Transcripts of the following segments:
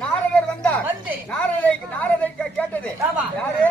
நாரதர் வந்தார் வந்து. நாரதை நாரதை கேட்டது. யாரு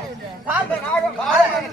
நாகம்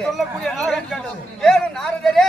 சொல்லக்கூடிய நாகம் கேட்டது வேறு நாரதரே.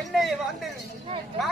என்னை வந்து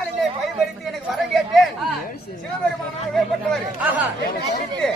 என்னை பயன்படுத்தி எனக்கு வர கேட்டேன் சிவபெருமானாக வேப்பட்டவர். என்னை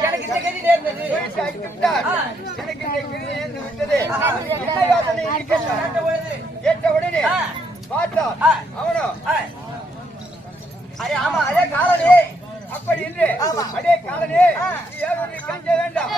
எனக்கு இந்த கதி நேர்ந்தது போயிட்டு அடித்து விட்டார். ஆ. எனக்கு இந்த கிரி நேர்ந்து விட்டது என்ன யோசனை இருக்கிறது? கேட்ட பொழுது கேட்ட உடனே ஆ. பார்த்தான் ஆ. அவனும் ஆ. அரே ஆமா அதே ஆமா. அடே காலனே. நீ ஏன் கஞ்ச வேண்டாம்.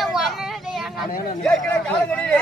ஏற்கனவே காலங்களிலே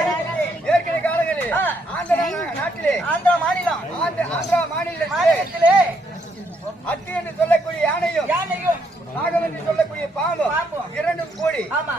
ஏற்கனவே காலங்களிலே. ஆந்திரா நாட்டிலே ஆந்திரா மாநிலம். ஆந்திர ஆந்திரா மாநிலத்திலே அத்தி என்று சொல்லக்கூடிய யானையும் யானையும். நாகம் என்று சொல்லக்கூடிய பாம்பும். இரண்டும் கூடி ஆமா.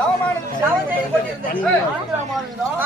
தவமானது தவம் செய்து கொண்டிருந்தது. ஆந்திரா மாநிலம்.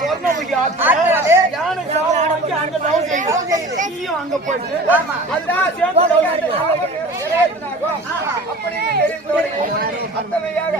சொர்ணமுகி ஆற்றிலே ஆந்திராலே யானை சாவாக்கி அங்க தவம் செய்யுது. தவம் செய்யுது. நீயும் அங்க போயிட்டு ஆமா. அதுதான் சேர்ந்து தவம் செய்யுது. பாவம் நிறைவேற்றினாகும். அப்படி அத்தமையாக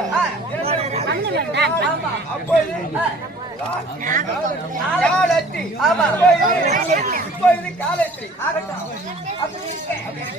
காலத்தி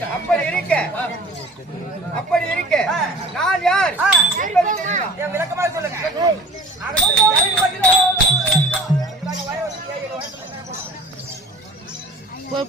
அப்படி இருக்க அப்படி நான் யார் விளக்கமா சொல்லுங்க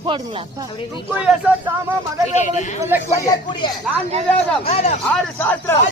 போடுங்களா அப்படியே வீடியோ. நான்கு வேதம். ஆறு சாஸ்திரம்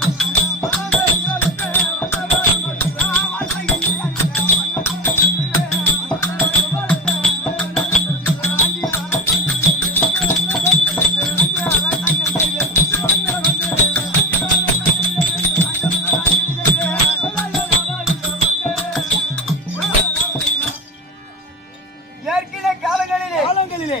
ஏற்கனவே காலங்களிலே. காலங்களிலே.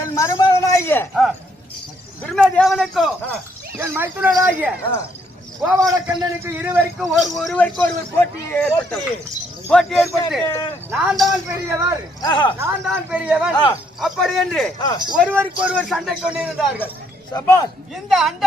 என் மருமகனாகிய பிரம்மதேவனுக்கும் என் மைத்துனராகிய கோவாட கண்ணனுக்கு இருவருக்கும் ஒரு ஒருவருக்கு ஒருவர் போட்டி ஏற்பட்டது. போட்டி. ஏற்பட்டு நான் தான் பெரியவர். நான் தான் பெரியவன். அப்படி என்று ஒருவருக்கு ஒருவர் சண்டை கொண்டிருந்தார்கள். சபாஸ் இந்த அண்ட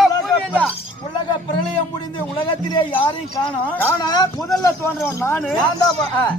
உலக பிரளயம் முடிந்து உலகத்திலே யாரையும் காணோம் காணா. முதல்ல தோன்றவன் நானு.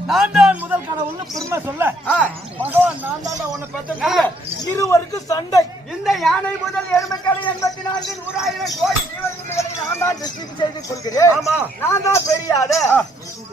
நான் தான் முதல் கடவுள்னு பெருமை சொல்ல. பகவான் நான் தான் உன்னை பெற்ற இருவருக்கு சண்டை. இந்த யானை முதல் எருமைக்கடை எண்பத்தி நான்கு நூறாயிரம் கோடி ஜீவன்களை நான் தான் டிஸ்ட்ரிபியூட் செய்து கொள்கிறேன். நான் தான் பெரிய ஆளு.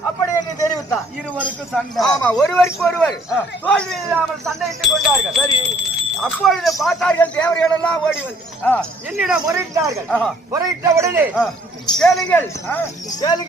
அப்படி என்று தெரிவித்தான் இருவருக்கு சண்டை. ஆமா ஒருவருக்கு ஒருவர். தோல்வி இல்லாமல் சண்டையிட்டுக் கொண்டார்கள். சரி. அப்பொழுது பார்த்தார்கள் தேவர்கள் எல்லாம் ஓடி வந்து. என்னிடம் முறையிட்டார்கள். முறையிட்ட உடனே கேளுங்கள்.